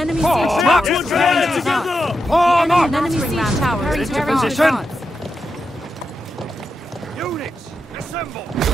An enemy Form siege up! tower is Get ready to advance. Form up! enemy siege tower is Into position. Units, assemble!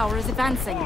Tower is advancing.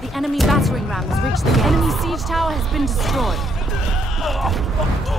The enemy battering ram has reached the gate. enemy siege tower has been destroyed.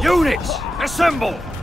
Units, assemble!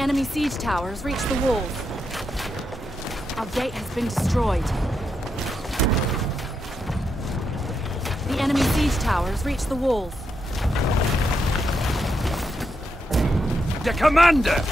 Enemy siege tower has reached the walls. Our gate has been destroyed. The enemy siege tower has reached the walls. The commander!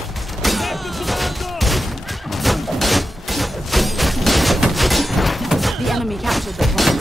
The enemy captured the point.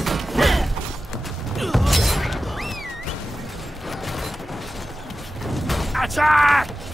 Attack!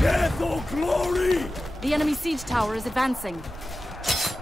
Death or glory! The enemy siege tower is advancing.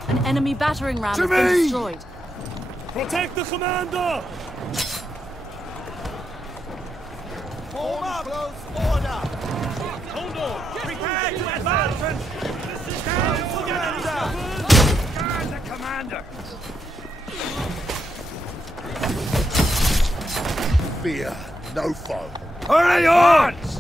An enemy battering ram To has been destroyed. Protect the commander! Form up! Close order! Hold on! Prepare to advance! This is down Commander! Guard the commander! Fear no foe. Hurry on!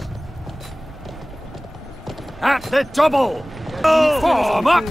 At the double! Enemy Form up!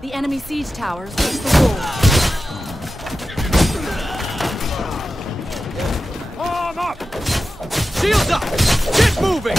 The enemy siege tower has reached the walls. Form up! Shields up! Get moving!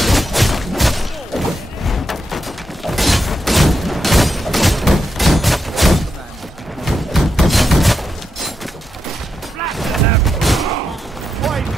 Flatten!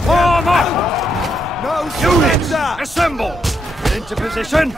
Form up! No surrender! assemble! Into position!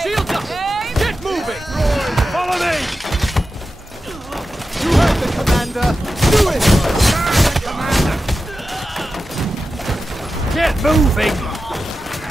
Shields up! Get moving! Follow me! You heard the commander! Do it! The commander! Get moving!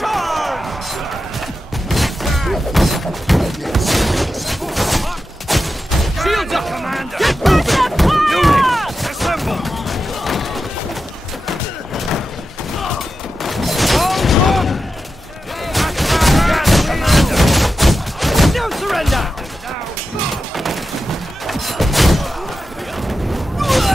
Charge! Shields up! Commander! Get moving!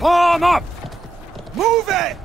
Form up! Move it!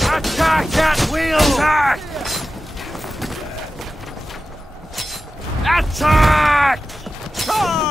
Attack at will! Attack! Attack! Charge!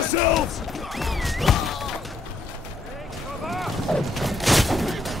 Yourselves!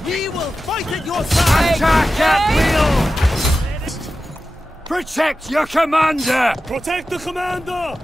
We will fight at your side! Attack at will! Protect your commander! Protect the commander!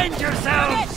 Defend yourself!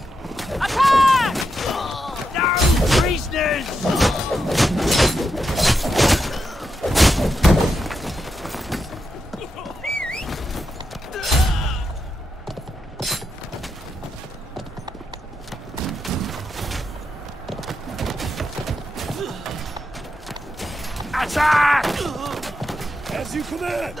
You command!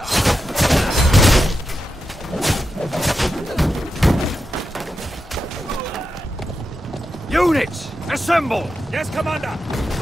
Units, assemble! Yes, Commander!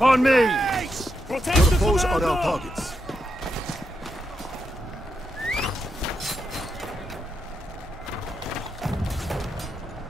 Form up on me! Protect the Foes commander! on our targets.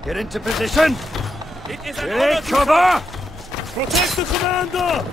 Get into position! It is an Take honor to cover! Protect the commander!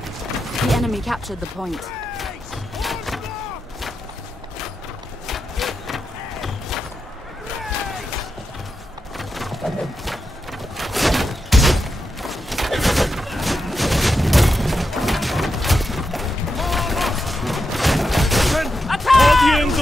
The enemy captured the point.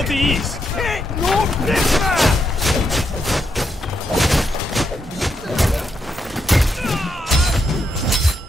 Of the East!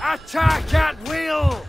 Attack at will!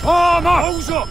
Form up! Hose up!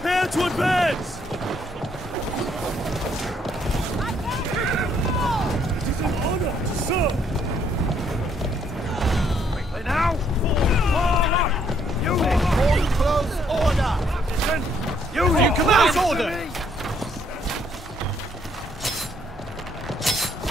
Prepare to advance! It is an honor to serve! Quickly now! Form up! Unit! Form close order! Listen! Unit! command close order.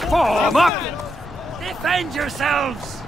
Form up! Defend yourselves!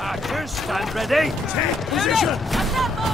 Archers, stand ready! Take position!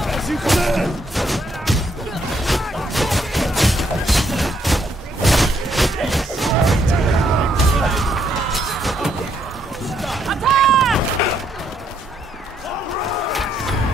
As you command!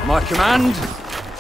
My command,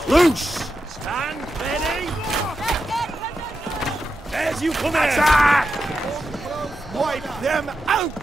loose! Stand ready! As you command! Attack! Wipe them out!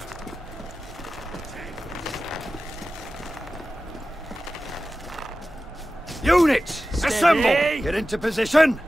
Units, assemble! Get into position!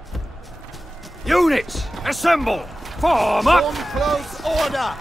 Units, assemble! Form up! Form close order!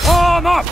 Form up!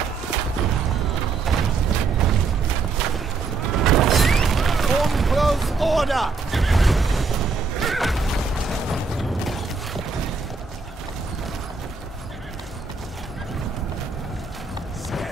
Form close order!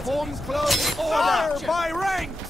Form close order! Fire by ranks!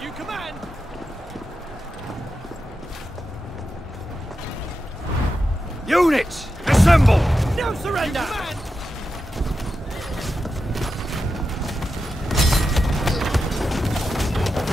You command! Units, assemble! No surrender!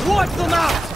Wipe them out!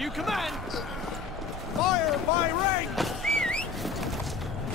You command! Fire by ranks!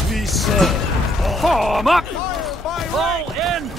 we serve! Form up! Fire by Fall ranks! in!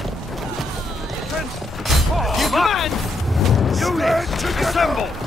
Form up! Units, assemble!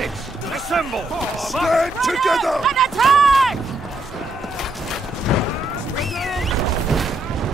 Units, assemble! Form up! Stand together! And attack!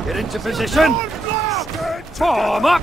Get into position! Form up!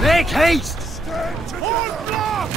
Make haste! Stand together! Hold block!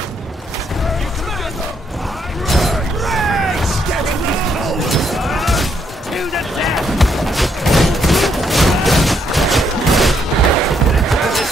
To the death!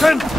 Listen!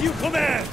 As you command!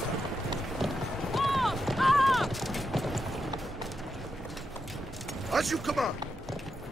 As you command!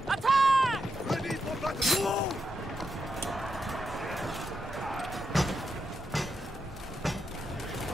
Attack! Ready for battle!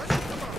As you command!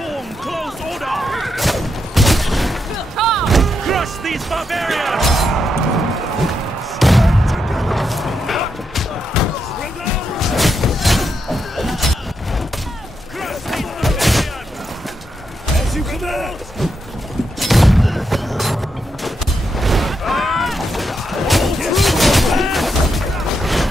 Form close order! Crush these barbarians!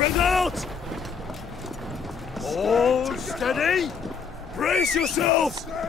Out! Hold steady! Brace yourself! Stand